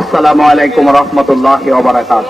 আসসালামু আলাইকুম রহমতুল্লাহ ওবরাকাত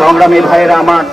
সংগ্রামী ভাইয়েরা আমার,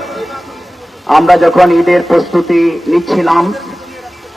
আমরা যখন ঈদের প্রস্তুতি নিচ্ছিলাম,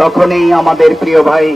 তখনই আমাদের প্রিয় ভাই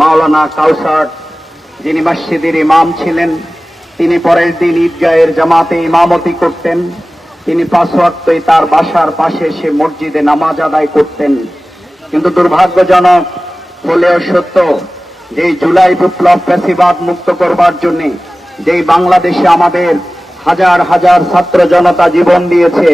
মাওলানা কাউসার, যিনি মসজিদের ইমাম ছিলেন, তিনি পরের দিন ঈদগাহের জামাতে ইমামতি করতেন। তিনি পাঁচ ওয়াক্তই তার বাসার পাশে সে মসজিদে নামাজ আদায় করতেন। কিন্তু দুর্ভাগ্যজনক, হলেও সত্য, যে জুলাই বিপ্লব ফ্যাসিবাদ মুক্ত করবার জন্য যেই বাংলাদেশে আমাদের হাজার হাজার ছাত্র জনতা জীবন দিয়েছে,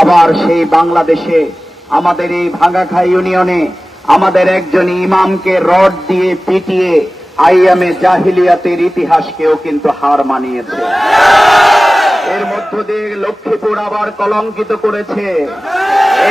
আবার সেই বাংলাদেশে আমাদের এই ভাঙ্গাখাই ইউনিয়নে আমাদের একজন ইমামকে রড দিয়ে পিটিয়ে আইএমএ জাহিলিয়াতের ইতিহাসকেও কিন্তু হার মানিয়েছে। এর মধ্য দিয়ে লক্ষ্মীপুর আবার কলঙ্কিত করেছে।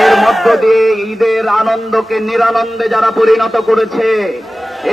এর মধ্য দিয়ে ঈদের আনন্দকে নিরানন্দে যারা পরিণত করেছে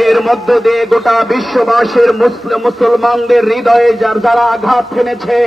এর মধ্য দিয়ে গোটা বিশ্ববাসীর মুসলিম মুসলমানদের হৃদয়ে যার যারা আঘাত হেনেছে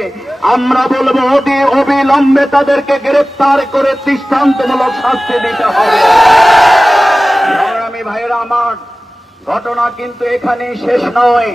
আমরা বলব অতি অবিলম্বে তাদেরকে গ্রেপ্তার করে দৃষ্টান্তমূলক শাস্তি দিতে হবে। সংগ্রামী ভাইয়েরা আমার, ঘটনা কিন্তু এখানে শেষ নয়।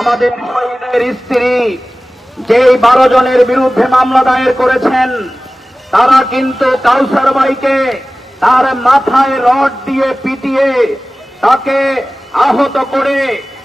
আমাদের শহীদের স্ত্রী যেই বারো জনের বিরুদ্ধে মামলা দায়ের করেছেন, তারা কিন্তু কাউসার বাইকে তার মাথায় রড দিয়ে পিটিয়ে তাকে আহত করে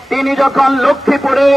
তিনি যখন লক্ষ্মীপুরে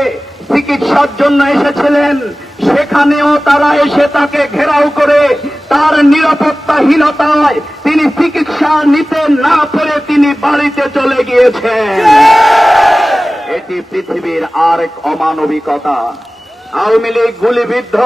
চিকিৎসার জন্য এসেছিলেন, সেখানেও তারা এসে তাকে ঘেরাও করে তার নিরাপত্তাহীনতায় তিনি চিকিৎসা নিতে না পেরে তিনি বাড়িতে চলে গিয়েছেন। এটি পৃথিবীর আর এক অমানবিকতা। আওয়ামী লীগ গুলিবিদ্ধ।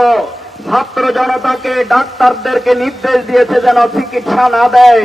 ছাত্র জনতাকে ডাক্তারদেরকে নির্দেশ দিয়েছে যেন চিকিৎসা না দেয়।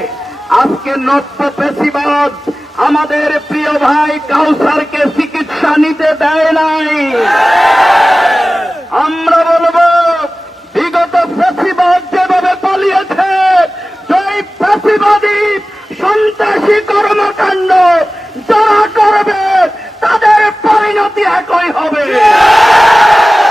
আজকে নব্য পেশিবাদ আমাদের প্রিয় ভাই কাউসারকে চিকিৎসা নিতে দেয় নাই।